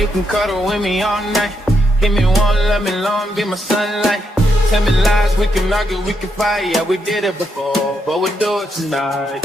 you can cuddle with me all night. Give me one, let me long, be my sunlight. Tell me lies, we can argue, we can fight. Yeah, we did it before, but we'll do it tonight.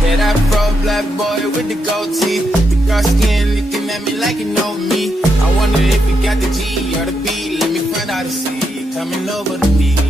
Yeah, that fro black boy with the gold teeth. The dark skin looking at me like you know me. I wonder if you got the G or the B. Let me find out and see coming over to me.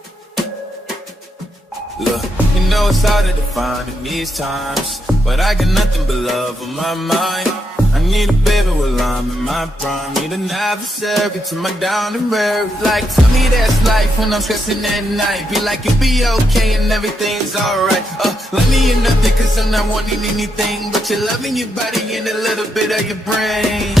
Look, you know it's hard to define in these times, but I got nothing but love on my mind. I need a baby while I'm in my prime. Need an adversary to my down and road. Like, tell me that's life when I'm stressing at night. Be like, you'll be okay and everything's alright. Uh, let me in nothing cause I'm not wanting anything. But you're loving your body and a little bit of your brain.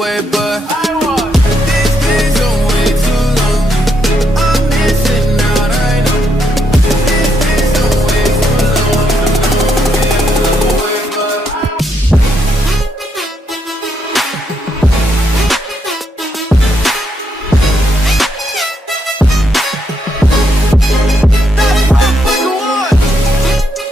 Away, but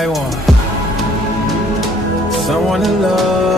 I want. Someone to love